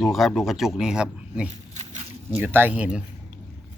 ดูครับดูกระจุกนี้ครับ นี่มันอยู่ใต้หิน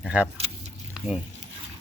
นะครับ นี่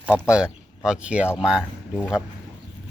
พอเปิด พอเคลียร์ออกมาดูครับ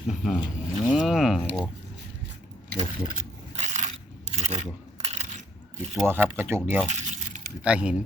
อือหือโอ้ดูดูดูดูดูกี่ตัวครับกระจุกเดียว อยู่ใต้หิน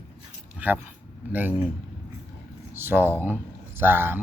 นะครับหนึ่งสองสาม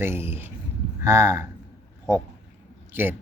สี่ห้าหกเจ็ด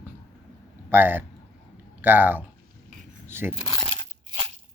แปดเก้าสิบ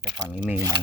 แล้วฝั่งนี้มีไหม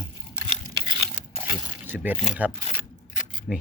สิบสิบเอ็ดนี่ครับ นี่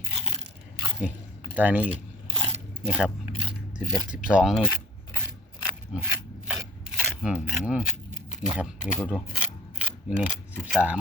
นี่ใต้นี้อีกนี่ครับสิบเอ็ดสิบสองนี่อืมนี่ครับดูดูดูนี่นี่สิบสาม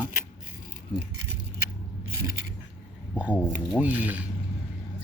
โอ้โห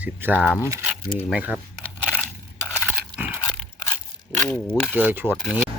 สิบสามมีไหมครับ โอ้โหเจอช็อตนี้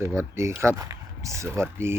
สวัสดีครับ สวัสดี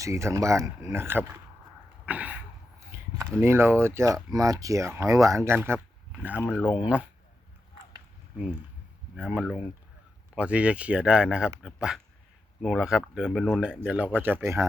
สีทางบ้านนะครับ วันนี้เราจะมาเขี่ยหอยหวานกันครับ น้ำมันลงเนาะอืมน้ำมันลง พอที่จะเขี่ยได้นะครับเดี๋ยวปะนู่นแล้วครับ เดินไปนู่นเนี่ยเดี๋ยวเราก็จะไปหา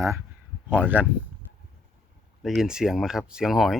หอยกัน ได้ยินเสียงไหมครับ เสียงหอย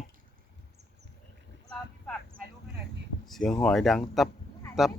เสียงหอยดังตับตับ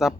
ตับ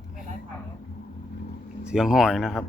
เสียงหอยนะครับ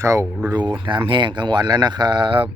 เข้าฤดูน้ำแห้งกลางวันแล้วนะครับ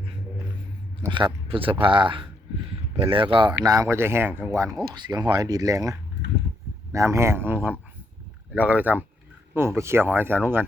นะครับพฤษภา ไปแล้วก็น้ำก็จะแห้งกลางวันโอ้เสียงหอยดีดแรงนะน้ำแห้งครับ เราก็ไปทำนู่นไปเคลียร์หอยแถวนู้นกัน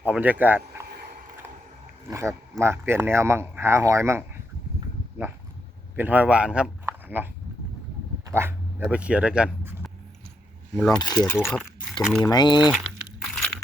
เอาบรรยากาศนะครับ มาเปลี่ยนแนวมั่งหาหอยมั่งเนาะเป็นหอยหวานครับเนาะไปเดี๋ยวไปเคลียร์ด้วยกัน มาลองเขี่ยดูครับ จะมีไหม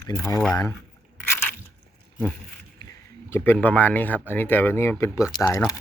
เป็นหอยหวาน จะเป็นประมาณนี้ครับ อันนี้แต่วันนี้มันเป็นเปลือกตายเนาะ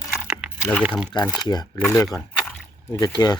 เราจะทำการเขี่ยไปเรื่อยๆก่อนว่าจะเจอ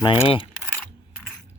ไหม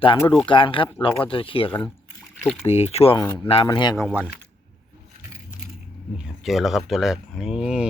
ตามฤดูกาลครับ เราก็จะเขี่ยกันทุกปีช่วงน้ำมันแห้งกลางวันนี่เจอแล้วครับตัวแรกนี่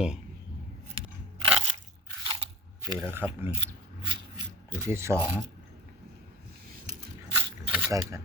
เจอแล้วครับนี่ตัวที่สอง ใกล้ๆกัน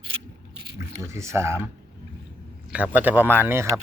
อืมตัวที่สามครับก็จะประมาณนี้ครับ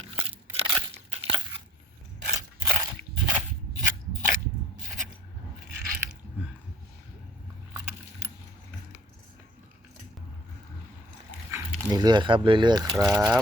เรื่อยๆครับเรื่อยๆครับ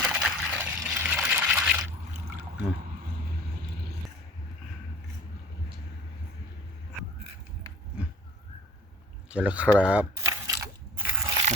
อืมอืมเจอแล้วครับ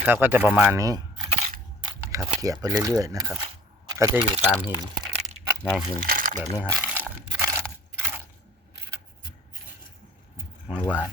นะครับ ก็จะประมาณนี้ ครับเขี่ยไปเรื่อย ๆ นะครับ ก็จะอยู่ตามหินแนวหินแบบนี้ครับหอยหวาน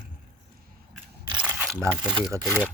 บางพื้นที่ก็จะเรียก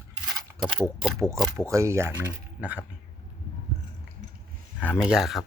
กระปุกกระปุกกระปุกก็อีกอย่างหนึ่งนะครับ หาไม่ยากครับ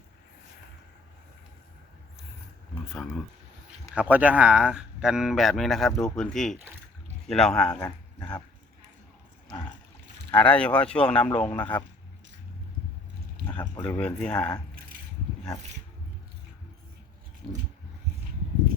มาฟังครับก็จะหากันแบบนี้นะครับ ดูพื้นที่ที่เราหากันนะครับอ่าาได้เฉพาะช่วงน้ำลงนะครับนะครับ บริเวณที่หานะครับ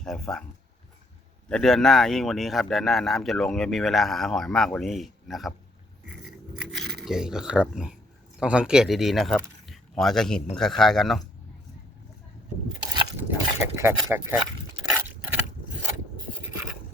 ชายฝั่งและเดือนหน้ายิ่งกวันนี้ครับเดือนหน้าน้ำจะลงจะมีเวลาหาหอยมากกว่านี้อีกนะครับเจอแล้วครับนี่ต้องสังเกตดีๆนะครับ หอยกับหินมันคล้ายๆกันเนาะแคกแคกแคกแคก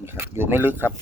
นี่ครับอยู่ไม่ลึกครับ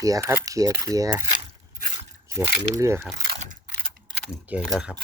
อ้าวเคลียครับเคลียเคลียเคลียไปเรื่อยๆครับเจอแล้วครับ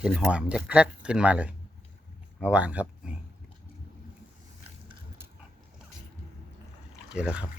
เห็นหอยมันจะแคลกขึ้นมาเลยมื่อวานครับนี่เจอแล้วครับ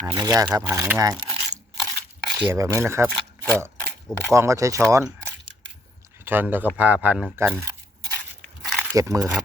หาไม่ยากครับ หาง่ายเขี่ยแบบนี้นะครับ ก็อุปกรณ์ก็ใช้ช้อนช้อนแล้วก็ผ้าพันกัน เก็บมือครับ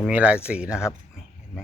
มันมีลายสีนะครับ เห็นไหม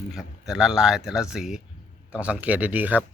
นี่ครับ แต่ละลายแต่ละสีต้องสังเกตดีๆครับ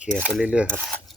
เลียไปเรื่อยๆครับ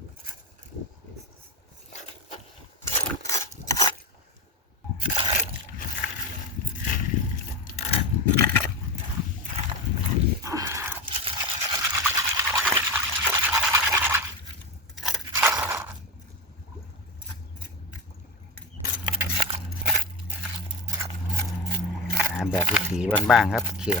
าแบบวิถีบ้านๆครับ เขี่ย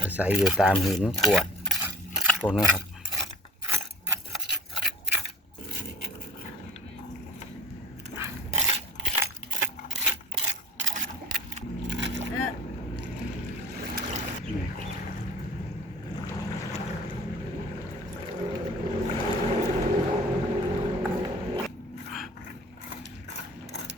อาศัยอยู่ตามหินขวดพวกนี้ครับ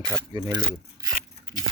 นะครับ อยู่ในหลืบอยู่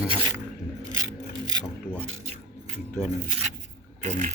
นะครับสองตัว อีกตัวนึงตัวนึง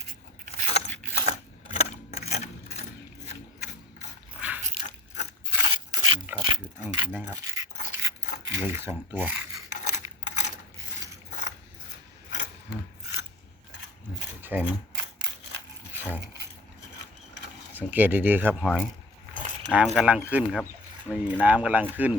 นะครับอยู่ตั้งนะครับเลืออีกสองตัวใช่ไหมใช่สังเกตดีๆครับหอย น้ำกำลังขึ้นครับ นี่น้ำกำลังขึ้น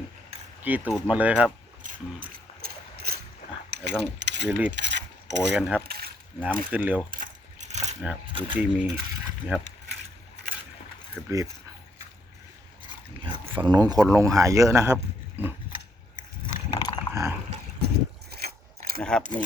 กี้ตูดมาเลยครับอืมอะเราต้องรีบๆโปรยกันครับ น้ำขึ้นเร็วนะครับดูที่มีนะครับรีบๆนี่ครับฝั่งโน้นคนลงหายเยอะนะครับนะครับนี่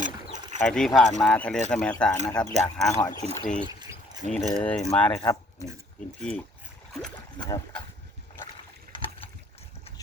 ใครที่ผ่านมาทะเลแสมสารนะครับ อยากหาหอยกินฟรีนี่เลยมาเลยครับนี่พื้นที่นะครับ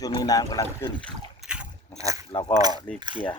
ช่วงนี้น้ำกำลังขึ้นนะครับ เราก็รีบเคลียร์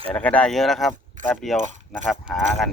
แต่เราก็ได้เยอะแล้วครับ แป๊บเดียวนะครับ หากัน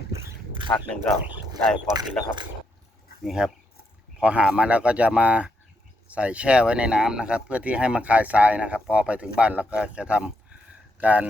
พักหนึ่งก็ได้พอกินแล้วครับ นี่ครับ พอหามาแล้วก็จะมาใส่แช่ไว้ในน้ำนะครับ เพื่อที่ให้มันคลายทรายนะครับ พอไปถึงบ้านเราก็จะทำการ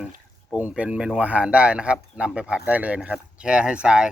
ปรุงเป็นเมนูอาหารได้นะครับนำไปผัดได้เลยนะครับ แช่ให้ทราย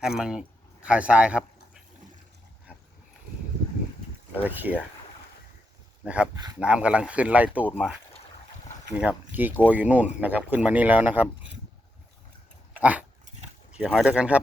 ให้มันคลายทรายครับครับเราจะเคลียร์ นะครับ น้ำกำลังขึ้นไล่ตูดมา นี่ครับกีโกอยู่นู่นนะครับ ขึ้นมานี่แล้วนะครับอะเขี่ยหอยด้วยกันครับ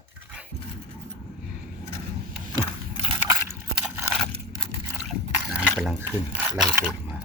น้ำกำลังขึ้นไล่ตูดมา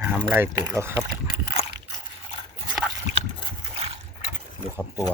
น้ำไล่ตูดแล้วครับ ดูครับตัว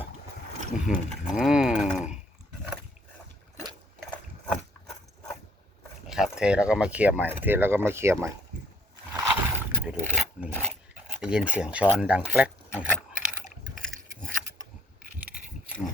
นะครับเทแล้วก็มาเคลียร์ใหม่ เทแล้วก็มาเคลียร์ใหม่ ดูดูดูนี่ได้ยินเสียงช้อนดังแกลกนะครับอืม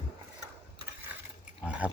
นะครับ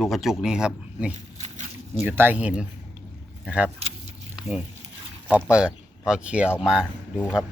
ดูครับดูกระจุกนี้ครับ นี่มันอยู่ใต้หินนะครับ นี่ พอเปิด พอเคลียร์ออกมาดูครับ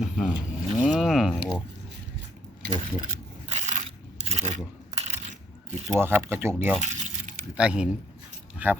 อือหือโอ้ดูดูดูดูดูกี่ตัวครับ กระจุกเดียว อยู่ใต้หินนะครับ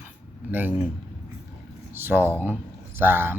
หนึ่งสองสาม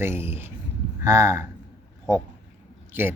สี่ห้าหกเจ็ด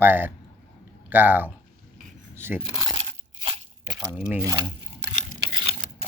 แปดเก้าสิบ แล้วฝั่งนี้มีไหม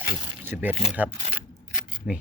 สิบสิบเอ็ดนี่ครับ นี่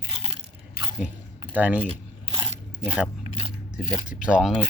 นี่ใต้นี้อีก นี่ครับสิบเอ็ดสิบสองนี่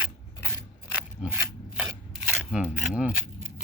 อืม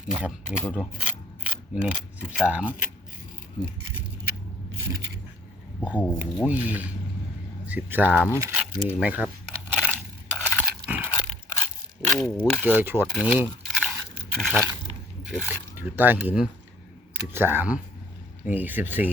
นี่ครับดูดูดูนี่นี่สิบสามโอ้โหสิบสามมีไหมครับ โอ้โหเจอช็อตนี้นะครับอยู่ใต้หิน สิบสามนี่สิบสี่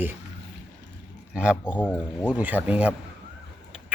นะครับ โอ้โห ดูช็อตนี้ครับ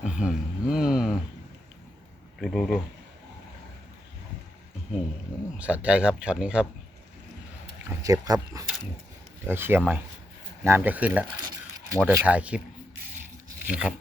อือหือดูดูดูหือสะใจครับช็อตนี้ครับเก็บครับ เดี๋ยวเคลียร์ใหม่ น้ำจะขึ้นแล้วมัวแต่ถ่ายคลิปนี่ครับ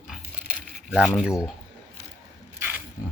ลามันอยู่อืม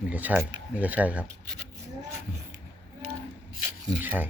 นี่ก็ใช่ นี่ก็ใช่ครับ นี่ใช่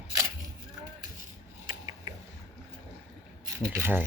นี่ก็ใช่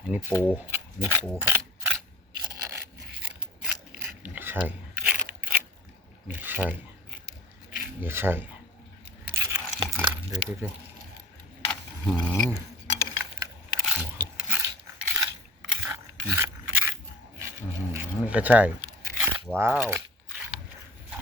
อันนี้ปูอันนี้ปูครับนี่ใช่นี่ใช่นี่ใช่เดี๋ยวเดี๋ยวเดี๋ยวอื้อหือโอ้ครับอืมนี่ก็ใช่ ว้าว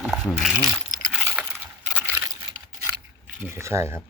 อื้อหือ นี่ก็ใช่ครับ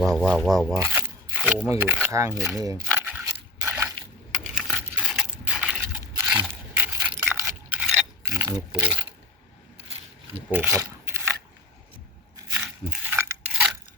ว้าวว้าวว้าวว้าวโอ้มาอยู่ข้างหินนี่เองนี่ปูนี่ปูครับ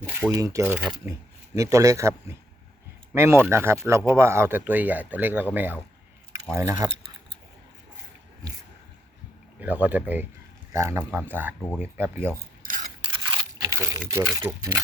นี่ปูยิงเจอครับนี่ นี่ตัวเล็กครับนี่ ไม่หมดนะครับ เราเพราะว่าเอาแต่ตัวใหญ่ตัวเล็กเราก็ไม่เอาหอยนะครับ เราก็จะไปล้างทำความสะอาดดูนิดแป๊บเดียว โอ้โหเจอกระจุกนี่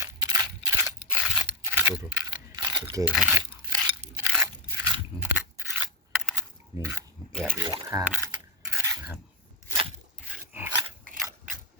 ดูดูโอเคนะครับนี่แอบอยู่ข้างนะครับ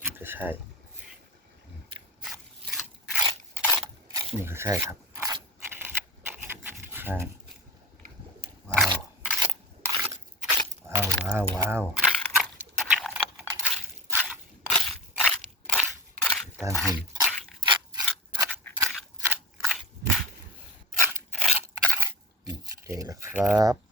นี่ก็ใช่ นี่ก็ใช่ครับใช่ว้าว ว้าวว้าวว้าว ใต้หินอืมเจอแล้วครับ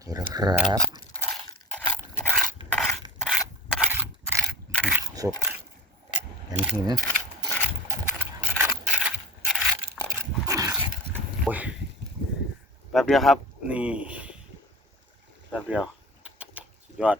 เจอแล้วครับสุดเห็นหินโอ้ยแป๊บเดียวครับ นี่ แป๊บเดียว สุดยอด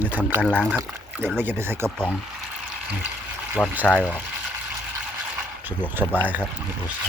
นี่ทำการล้างครับ เดี๋ยวเราจะไปใส่กระป๋องร่อนทรายออก สะดวกสบายครับนี่ดูสิ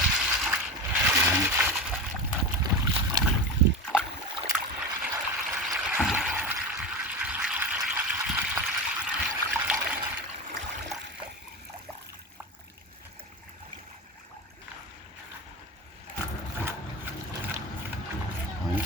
หอย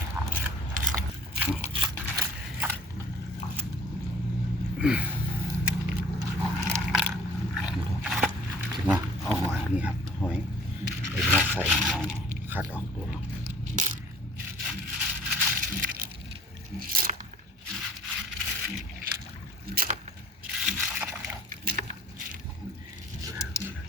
ถึงมาเอาหอยนี่ครับ หอยเป็นมาใส่หอยคัดออกดู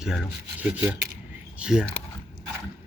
เคลียร์ลงเคลียร์เคลียร์เคลียร์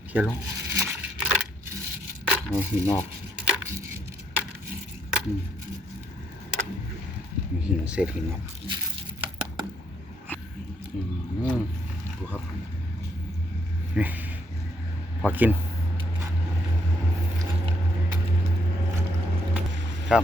เคลียร์ลงเอาหินออกมีหินเศษหินออกอืมดูครับนี่พอกิน ครับ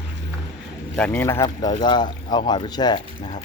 จากนี้นะครับเดี๋ยวจะเอาหอยไปแช่นะครับ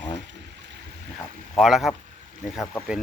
หอยนะครับ พอแล้วครับ นี่ครับก็เป็น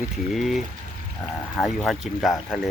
วิถีอ่าหาอยู่หากินกับทะเล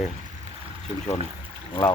ชุมชนของเรา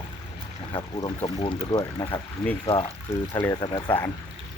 นะครับอุดมสมบูรณ์ไปด้วยนะครับ นี่ก็คือทะเลสมสาร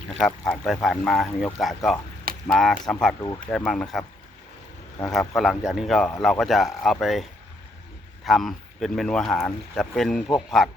นะครับ ผ่านไปผ่านมามีโอกาสก็มาสัมผัสดูได้มั่งนะครับนะครับ ก็หลังจากนี้ก็เราก็จะเอาไปทำเป็นเมนูอาหารจะเป็นพวกผัด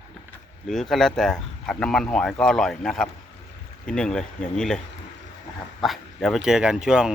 หรือก็แล้วแต่ผัดน้ำมันหอยก็อร่อยนะครับ ที่หนึ่งเลยอย่างนี้เลยนะครับไปเดี๋ยวไปเจอกันช่วง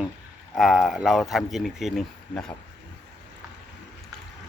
เราทำกินอีกทีหนึ่งนะครับ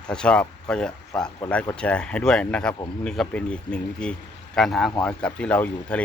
ถ้าชอบก็จะฝากกดไลค์กดแชร์ให้ด้วยนะครับ ผมนี่ก็เป็นอีกหนึ่งวิธีการหาหอยกับที่เราอยู่ทะเล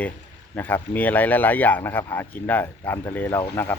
นะครับ มีอะไรหลาย ๆ อย่างนะครับ หากินได้ตามทะเลเรานะครับ